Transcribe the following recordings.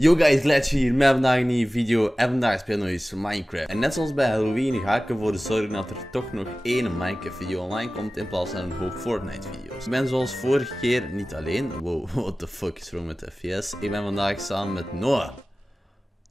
Yo guys, Glitch hier met vandaag een nieuwe video en vandaag spelen we eens Minecraft. En net zoals bij Halloween ga ik ervoor zorgen dat er toch nog één Minecraft video online komt in plaats van een hoop Fortnite video's. Ik ben zoals vorige keer niet alleen, wow, what the fuck is wrong met FPS. Ik ben vandaag samen met Noah.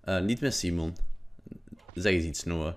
Uh, niet met Simon. Zeg eens iets Noah.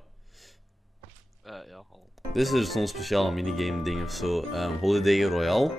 Uh, ja, al. Dit is dus zo'n speciale minigame ding of zo. Um, Holiday Royale.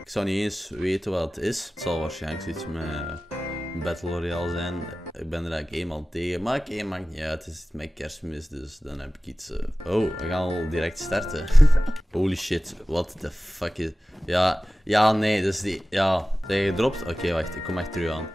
Ik zou niet eens weten wat het is. Het zal waarschijnlijk zoiets met... Battle Royale zijn. Ik ben er eigenlijk eenmaal tegen. Maar oké, maakt niet uit. Het is met kerstmis, dus dan heb ik iets... Uh... Oh, we gaan al direct starten. Holy shit, what the fuck is... Ja, ja, nee, dus die... Ja, zijn je gedropt? Oké, wacht, ik kom echt terug aan.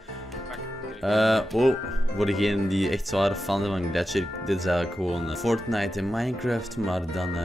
Uh, oh, voor degenen die echt zware fan zijn van Gletscher, dit is eigenlijk gewoon uh, Fortnite en Minecraft, maar dan...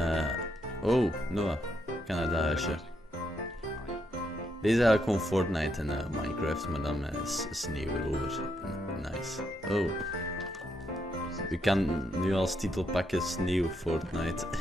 Oh, Noah, ik ga naar dat huisje. Deze is eigenlijk gewoon Fortnite en uh, Minecraft, maar dan met sneeuw erover. Nice. Oh. U kan nu als titel pakken sneeuw Fortnite.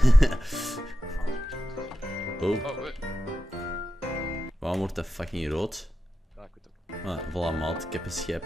oh. Waarom wordt dat fucking rood? Ja, ik weet ook. Ah, voilà maat, ik heb een schep.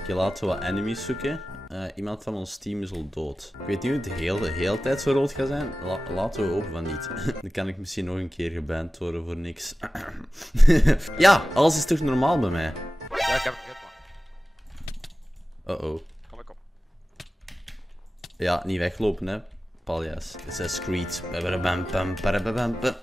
Oké, laten we wat enemies zoeken. Uh, iemand van ons team is al dood. Ik weet niet hoe het de hele, de hele tijd zo rood gaat zijn. La laten we hopen van niet. Dan kan ik misschien nog een keer geband worden voor niks. ja, alles is toch normaal bij mij? Ja, ik heb het man. Uh oh. Kom, kom. Ja, niet weglopen hè. Paljas. Assassin's Creed.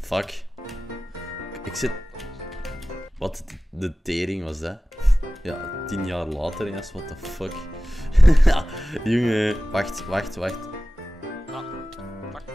Fuck. Ik zit... Wat de tering was dat? Ja, tien jaar later, yes, what the fuck. Jongen, wacht, wacht, wacht. Ah,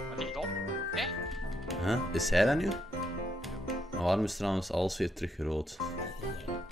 wat is dat? Eh? Huh? Is hij dat nu? Maar waarom is trouwens alles weer terug rood?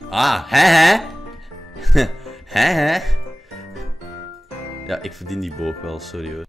Ah, hè hè? hè hè? Ja, ik verdien die boog wel, sorry hoor.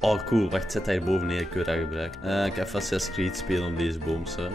Oh cool, wacht, zet hij hier boven neer, ik wil dat gebruiken. Uh, ik ga even Assassin's Creed spelen op deze boom, zo.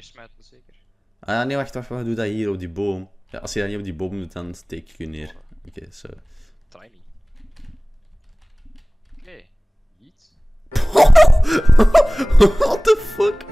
Ik er smijten, zeker. Ah ja, nee, wacht, wacht, wacht, doe dat hier op die boom. Ja, als je dat niet op die boom doet, dan steek ik je neer. Oké, okay, zo. Try. Oké, okay. iets. What the fuck?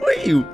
Wauw.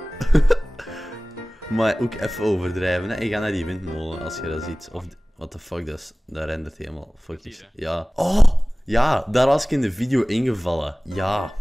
maar ook even overdrijven, hè. Ik ga naar die windmolen als je dat ziet. Of, what the fuck, dat, is, dat rendert helemaal fucking... Ja. Oh! Ja, daar was ik in de video ingevallen. Ja.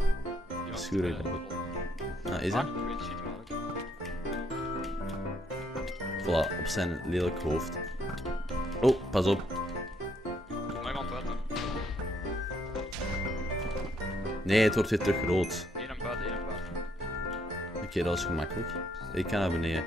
Schuur Ah, is dat? Voilà, op zijn lelijk hoofd. Oh, pas op. Kom iemand. Nee, het wordt weer terug rood. Eén en buiten, één en buiten. Oké, okay, dat is gemakkelijk. Ik ga naar beneden.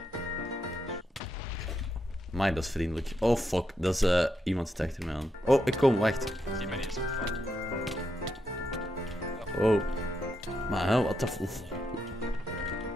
Maar dat is vriendelijk. Oh fuck, dat is uh, iemand zit achter mij aan. Oh, ik kom, wacht. Zie mij niet Oh. Maar hè, wat de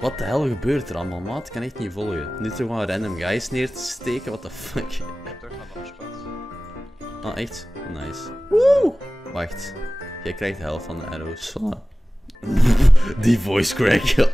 wat de hel gebeurt er allemaal, maat? Ik kan echt niet volgen. Niet zo gewoon random guys neer te steken, what the fuck? Terug naar de Oh, echt? Nice. Woe! Wacht. Jij krijgt de helft van de arrows. Die voice crack.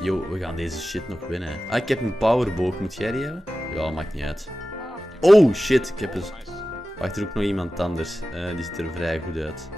Yo, we gaan deze shit nog winnen. Ah, ik heb een powerboog. Moet jij die hebben? Ja, maakt niet uit. Oh, shit. Ik heb een... Wacht, er ook nog iemand anders. Uh, die ziet er vrij goed uit.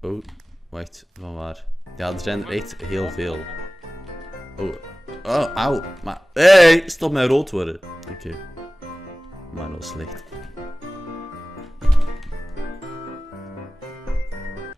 Oh, wacht, van waar? Ja, er zijn er echt heel veel. Oh, oh, auw. Maar, hé, hey, stop met rood worden. Oké. Okay. Maar is slecht.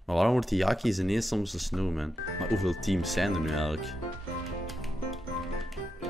Maar waarom wordt die Yaki's ineens soms een snowman? Maar hoeveel teams zijn er nu eigenlijk?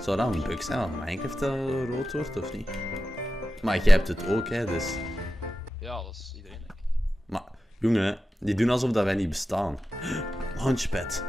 Zou dat een bug zijn dat Minecraft uh, rood wordt of niet? Maar jij hebt het ook, hè, dus... Ja, dat is iedereen, denk ik. Maar, jongen, die doen alsof dat wij niet bestaan. Launchpad.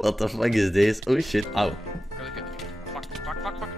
What the fuck is deze? Oh shit, auw. Fuck, fuck, fuck, fuck.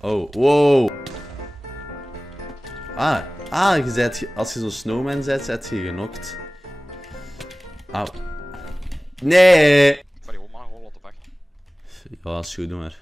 Oh, wow. Ah, ah, je zet, als je zo'n snowman zet, zet je genokt. Auw. Nee! Ja, is goed, doe maar.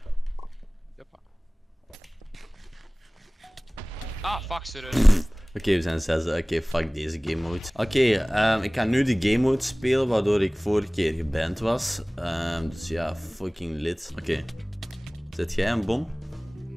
Ah, fuck, serieus. Oké, we zijn zes. Oké, fuck deze game mode. Oké, ehm, ik ga nu de game mode spelen, waardoor ik vorige keer geband was. Ehm, dus ja, fucking lit. Oké. Zet jij een bom?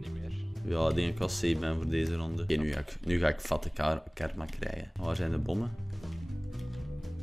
Niet meer. Ja, ik denk dat ik wel safe ben voor deze ronde. Oké, nu, ga ik, nu ga ik vatte kar karma krijgen. Waar zijn de bommen?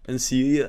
In Syrië.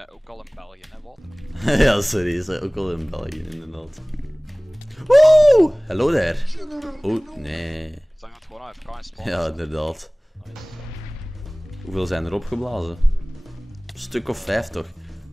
Nee, ook al in België, hè, wat? ja, sorry, is ook wel in België, inderdaad. Woe! Hallo daar. Oh, nee. Zeg het gewoon AFK in. Ja, inderdaad. Nice. Hoeveel zijn er opgeblazen? Een stuk of vijf toch?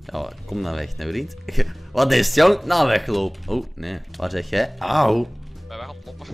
Ja, kom dan weg, nou vriend. Wat is jong? Nou, weggelopen. Oh, nee. Waar zeg jij? Auw. Ik ben weg aan het loppen.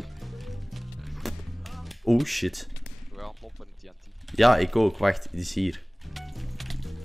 Oh, shit. Ik ben aan het loppen in TNT. Ja, ik ook. Wacht, die is hier.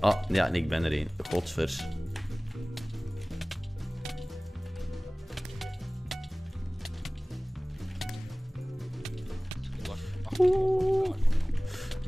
Ah, ja, nee, ik ben er één. Godvers.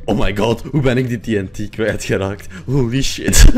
Oh my god, hoe ben ik die TNT kwijtgeraakt? Holy shit.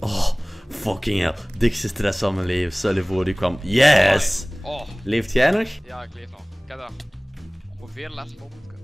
Oh, fucking hell. Dikste stress van mijn leven. Stel je voor, die kwam. Yes! Oh, Leeft jij nog? ja, ik leef nog. Ik heb daar ongeveer moeten kunnen fixen.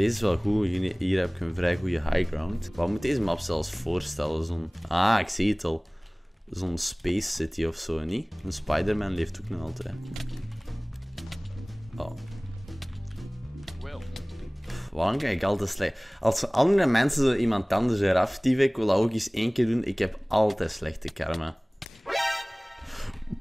Deze is wel goed. Hier, heb ik een vrij goede high ground. Wat moet deze map zelfs voorstellen? Zo'n... Ah, ik zie het al. Zo'n Space City of zo, niet? Een Spider-Man leeft ook nog altijd. Oh. Waarom kijk ik altijd slecht? Als andere mensen zo iemand anders eraf dieven, ik wil dat ook eens één keer doen. Ik heb altijd slechte karma.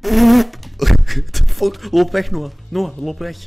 Fuck? Loop weg, Noah. Noah, loop weg.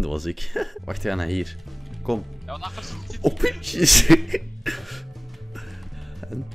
Dat was ik. Wacht, ga naar hier. Kom. Ja, Oh, shit.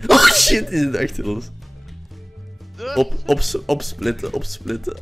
Oh shit, die zit achter ons. Op, op, opsplitten, opsplitten.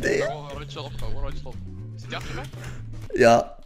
Nee. Oh, een rondje op, gewoon een rondje op. Zit die achter mij? Ja.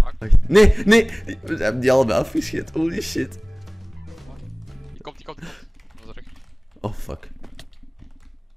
Wacht. Nee, nee. We hebben die allebei afgeschiet. Holy shit. Die komt, die komt, die komt. Dat is terug. Oh fuck.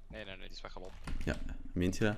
Nee, nee, nee, die is weggelopen. Ja, meent je dat?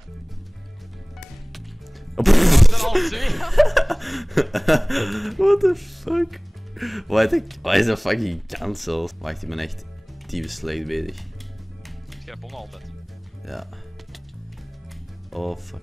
What the fuck? Wat is Why is dat fucking cancel? Wacht, ik ben echt tyfus slecht bezig. Ik heb altijd. Ja. Oh fuck.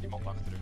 Niemand achter u.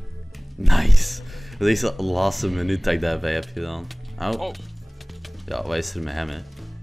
Nice. Dat is de laatste minuut dat ik daarbij heb gedaan. Au. Oh, Ja, wat is er met hem, hè?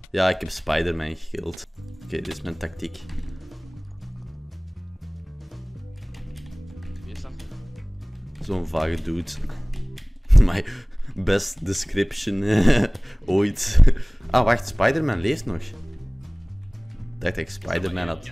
Ja, ik heb Spider-Man gekild. Oké, dit is mijn tactiek. Zo'n vage dude. My best description ooit. Ah, wacht, Spider-Man leeft nog. Ik dacht dat ik Spider-Man had.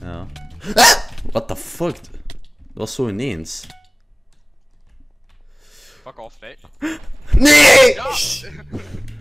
Ja. Ah! What the fuck? Dat was zo ineens. Fuck off, nee. Nee! Ja!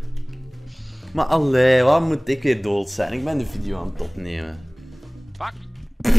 Maar allee, wat moet ik weer dood zijn? Ik ben de video aan het opnemen. Fuck!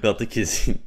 Dat had ik gezien.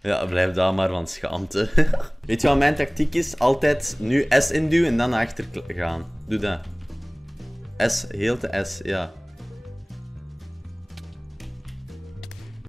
Ja, blijf daar maar van schaamte. Weet je wat mijn tactiek is? Altijd nu S induwen en dan naar achter gaan. Doe dat. S, heel te S, ja.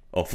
Oh,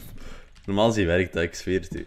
Normaal zie werkt dat, ik zweer het u.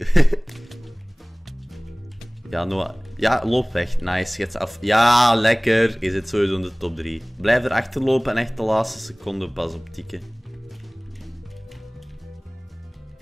ja, Noah. Ja, loop weg. Nice, schets af. Ja, lekker. Je zit sowieso in de top 3. Blijf erachter lopen en echt de laatste seconde pas op tikken.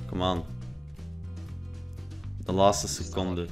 Kom aan. De laatste seconde.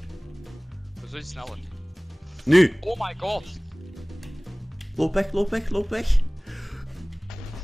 Hoezo sneller? Nu! Oh my god! Loop weg, loop weg, loop weg.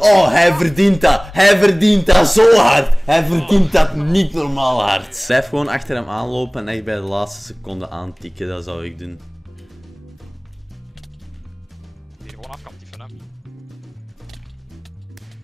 Oh, hij verdient dat. Hij verdient dat zo hard. Hij verdient dat niet normaal hard. Blijf gewoon achter hem aanlopen en echt bij de laatste seconde aantikken. Dat zou ik doen. Hier gewoon af kan tiefen, hè?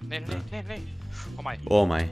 Nee, nee, nee, nee. Oh my. Oh my.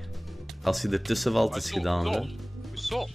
Als je ertussen valt, is het gedaan. Zo,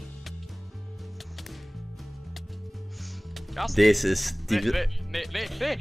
Hè? Deze is Nee, nee, nee, nee,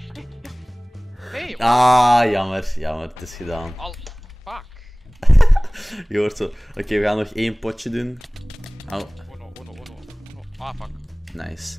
nee. Ah, jammer. Jammer, het is gedaan. al. Fuck. Je hoort zo. Oké, we gaan nog één potje doen. Au. Oh no, oh no, oh no, oh no. Ah, fuck. Nice.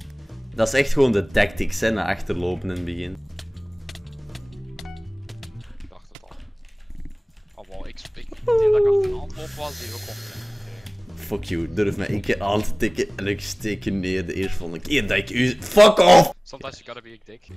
Dat is echt gewoon de tactics, hè, naar achterlopen in het begin. Ik dacht het al. Oh wow, ik, ik, ik denk dat ik achter de hand lopen was, die ook op. fuck you. Durf mij één keer aan te tikken en ik steek je neer de eerste volgende keer dat ik u... Fuck off! Sometimes you gotta be a dick.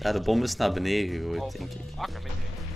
Ja, de bom is naar beneden gegooid, denk ik.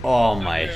Oh my.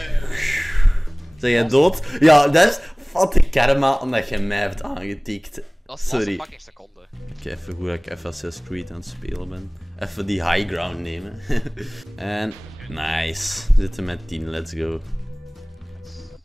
Zeg jij dood? Ja, dat is fucking karma omdat je mij hebt aangetikt. Sorry. Oké, even goed dat ik even Assassin's Creed aan het spelen ben. Even die high ground nemen. en nice. We zitten met 10, let's go.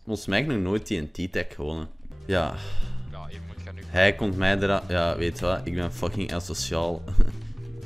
Volgens mij heb ik nog nooit TNT-tech gewonnen. Ja, hij komt mij eraan. Ja, weet je wat? Ik ben fucking asociaal.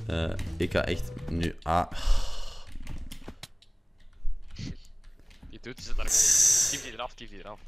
Eh, ik ga echt nu. Ah. Die doet zit daar. Kief die eraf, kief die eraf.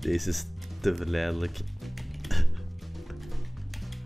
Deze is te verleidelijk.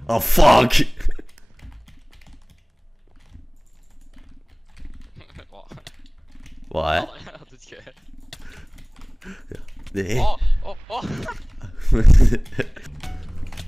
Oh fuck! Wat? Wat hè? Oh, ja, dat doet je. Nee. Oh, oh, oh.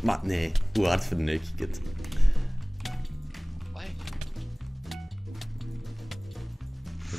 maar nee, hoe hard verneuk ik het? Hey.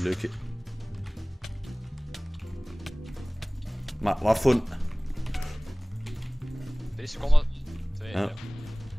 Leuke. Maar wat voor. Drie seconden. Twee. Ja. Ja.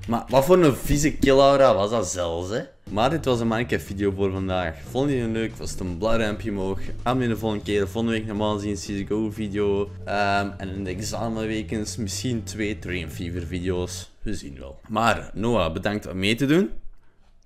Maar wat voor een vieze kill-aura was dat zelfs, hè? Maar dit was een Minecraft video voor vandaag. Vond je het leuk? Was het een blauw duimpje omhoog? Aan de volgende keer. Volgende week normaal zien CSGO video. Ehm, en in de examenwekens misschien twee Train Fever video's. We zien wel. Maar Noah, bedankt om mee te doen.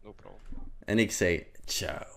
No problem. En ik zeg ciao.